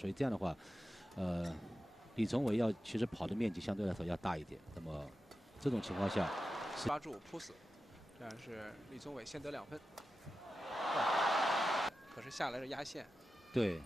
所以这样的话，呃，李宗伟要其实跑的面积相对来说要大一点。那么这种情况下，抓住扑死，这样是李宗伟先得两分。可是下来是压线。对。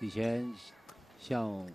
以前像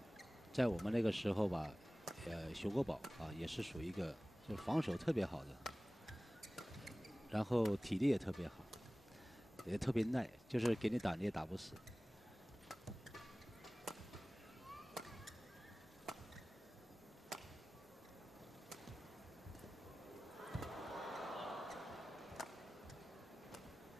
在我们那个时候吧，呃，熊国宝啊也是属于一个就是防守特别好的，然后体力也特别好，也特别耐，就是给你打你也打不死。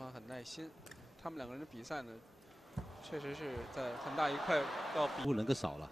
方很耐心，他们两个人的比赛呢，确实是在很大一块要比不能够少了。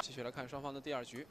继续来看双方的第二局。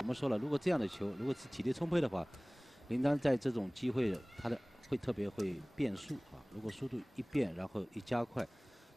我们说了，如果这样的球，如果是体力充沛的话。林丹在这种机会，他的会特别会变速啊。如果速度一变，然后一加快，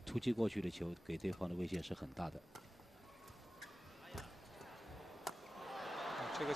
突击过去的球给对方的威胁是很大的。这个，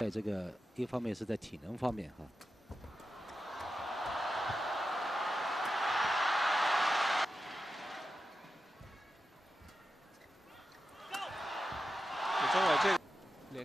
在这个一方面是在体能方面哈。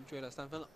追了三分了。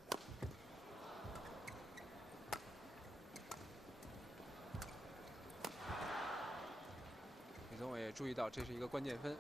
李宗伟也注意到这是一个关键分，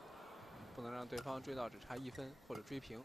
不能让对方追到只差一分或者追平。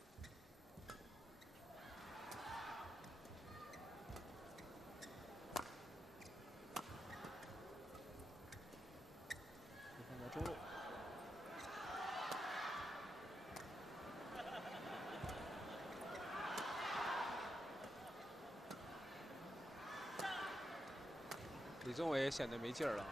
李宗伟也显得没劲儿了啊，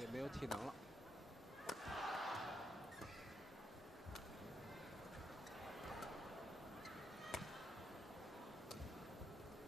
也没有体能了。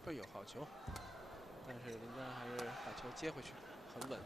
哎呦，好球！但是林丹还是把球接回去，很稳。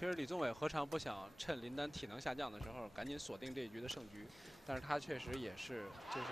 其实李宗伟何尝不想趁林丹体能下降的时候，赶紧锁定这一局的胜局？但是他确实也是，就是，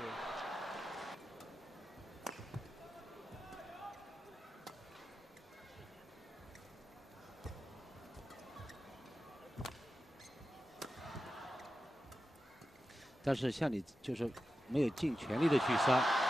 但是像你就是没有尽全力的去杀。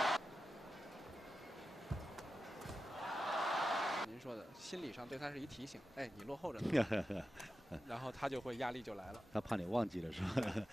心理上对他是一提醒，哎，你落后着呢，然后他就会压力就来了。他怕你忘记了是吧？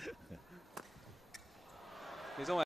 李宗伟。